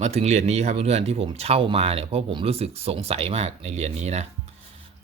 มาถึงเหรียญนี้ครับเพื่อนๆที่ผมเช่ามาเนี่ยเพราะผมรู้สึกสงสัยมากในเหรียญนี้นะ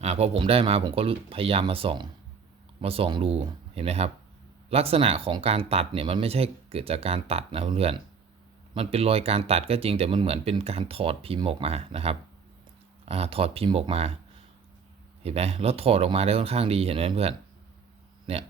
อ่าพอผมได้มาผมก็พยายามมาส่องมาส่องดูเห็นไหมครับ ลักษณะของการตัดเนี่ยมันไม่ใช่เกิดจากการตัดนะเพื่อนๆมันเป็นรอยการตัดก็จริงแต่มันเหมือนเป็นการถอดพิมพ์ออกมานะครับอ่าถอดพิมพ์ออกมาเห็นไหมแล้วถอดออกมาได้ค่อนข้างดีเห็นไหมเพื่อนเนี่ย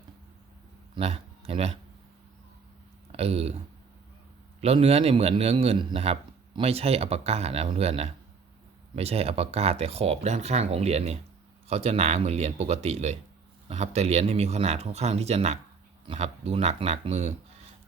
นะเห็นไหมเออแล้วเนื้อเนี่ยเหมือนเนื้อเงินนะครับ ไม่ใช่อัปาก้านะเพื่อนๆนะไม่ใช่อัปาก้าแต่ขอบด้านข้างของเหรียญเนี่ยเขาจะหนาเหมือนเหรียญปกติเลยนะครับ แต่เหรียญนี่มีขนาดค่อนข้างที่จะหนักนะครับ ดูหนักหนักมือ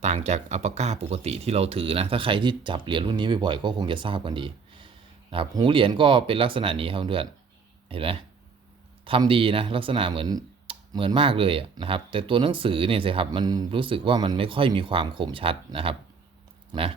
ต่างจากอัปาก้าปกติที่เราถือนะถ้าใครที่จับเหรียญรุ่นนี้บ่อยๆก็คงจะทราบกันดีนะครับหูเหรียญก็เป็นลักษณะนี้ครับเพื่อนๆเห็นไหมทำดีนะลักษณะเหมือนเหมือนมากเลยนะครับ แต่ตัวหนังสือเนี่ยสิครับมันรู้สึกว่ามันไม่ค่อยมีความคมชัดนะครับนะ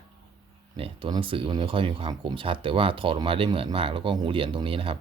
เนี่ยตัวหนังสือมันไม่ค่อยมีความคมชัด แต่ว่าถอดออกมาได้เหมือนมาก แล้วก็หูเหรียญตรงนี้นะครับ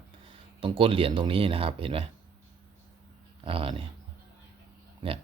ตรงก้นเหรียญตรงนี้นะครับเห็นไหมอ่าเนี่ยเนี่ย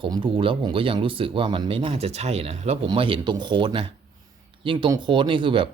ผมดูแล้วผมก็ยังรู้สึกว่ามันไม่น่าจะใช่นะ แล้วผมมาเห็นตรงโค้ดนะ ยิ่งตรงโค้ดนี่คือแบบ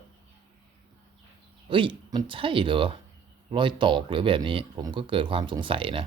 เอ้ย มันใช่เหรอรอยตอกหรือแบบนี้ ผมก็เกิดความสงสัยนะ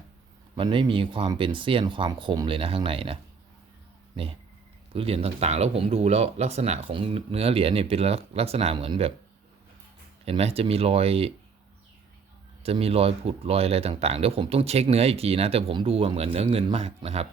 มันไม่มีความเป็นเสี้ยนความคมเลยนะข้างในนะ นี่ เหรียญต่างๆ แล้วผมดูแล้วลักษณะของเนื้อเหรียญเนี่ยเป็นลักษณะเหมือนแบบ เห็นไหมจะมีรอย จะมีรอยผุดรอยอะไรต่างๆเดี๋ยวผมต้องเช็คเนื้ออีกทีนะ แต่ผมดูเหมือนเนื้อเงินมากนะครับ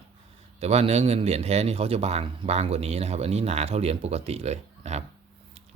แต่ว่าเนื้อเงินเหรียญแท้นี่เขาจะบางบางกว่านี้นะครับ อันนี้หนาเท่าเหรียญปกติเลยนะครับ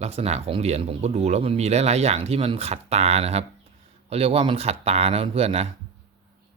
ลักษณะของเหรียญผมก็ดูแล้วมันมีหลายๆอย่างที่มันขัดตานะครับเขาเรียกว่ามันขัดตานะเพื่อนๆนะ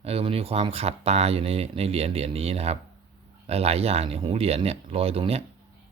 เออมันมีความขัดตาอยู่ในในเหรียญเหรียญนี้นะครับ หลาย ๆ อย่างเนี่ยหูเหรียญเนี่ยรอยตรงเนี้ย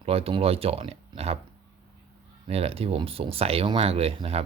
รอยตรงรอยเจาะเนี่ยนะครับนี่แหละที่ผมสงสัยมาก ๆ เลยนะครับ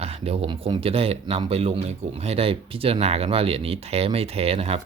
อะเดี๋ยวผมคงจะได้นำไปลงในกลุ่มให้ได้พิจารณากันว่าเหรียญนี้แท้ไม่แท้นะครับ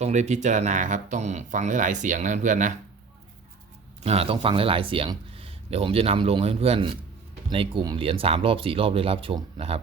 ต้องได้พิจารณาครับต้องฟังหลาย ๆ เสียงนะเพื่อนๆนะอ่าต้องฟังหลาย ๆ เสียง เดี๋ยวผมจะนำลงให้เพื่อนๆในกลุ่มเหรียญสามรอบสี่รอบได้รับชมนะครับ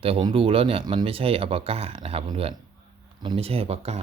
แต่ผมดูแล้วเนี่ยมันไม่ใช่อัปาก้านะครับเพื่อนๆมันไม่ใช่อัปปาก้า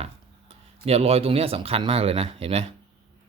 เนี่ยรอยตรงเนี้ยสำคัญมากเลยนะ เห็นไหม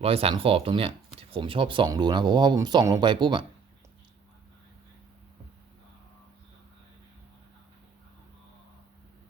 รอยสันขอบตรงเนี้ยผมชอบส่องดูนะเพราะว่าผมส่องลงไปปุ๊บอะ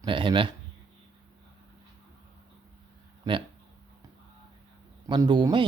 เนี่ยเห็นไหมเนี่ย มันดูไม่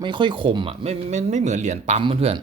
ไม่ค่อยคมอะไม่ไม่ไม่เหมือนเหรียญปั๊มเพื่อน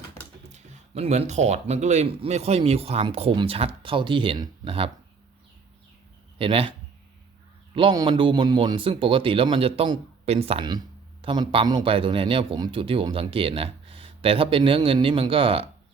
มันเหมือนถอดมันก็เลยไม่ค่อยมีความคมชัดเท่าที่เห็นนะครับ เห็นไหม ร่องมันดูมนมนๆซึ่งปกติแล้วมันจะต้องเป็นสัน ถ้ามันปั๊มลงไปตรงนี้เนี่ยผมจุดที่ผมสังเกตนะ แต่ถ้าเป็นเนื้อเงินนี่มันก็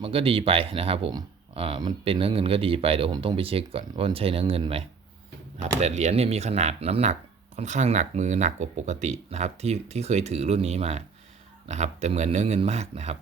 มันก็ดีไปนะครับผมอ่ามันเป็นเนื้อเงินก็ดีไปเดี๋ยวผมต้องไปเช็คก่อนว่ามันใช่เนื้อเงินไหมครับแต่เหรียญเนี่ยมีขนาดน้ำหนักค่อนข้างหนักมือหนักกว่าปกตินะครับที่ที่เคยถือรุ่นนี้มานะครับ แต่เหมือนเนื้อเงินมากนะครับ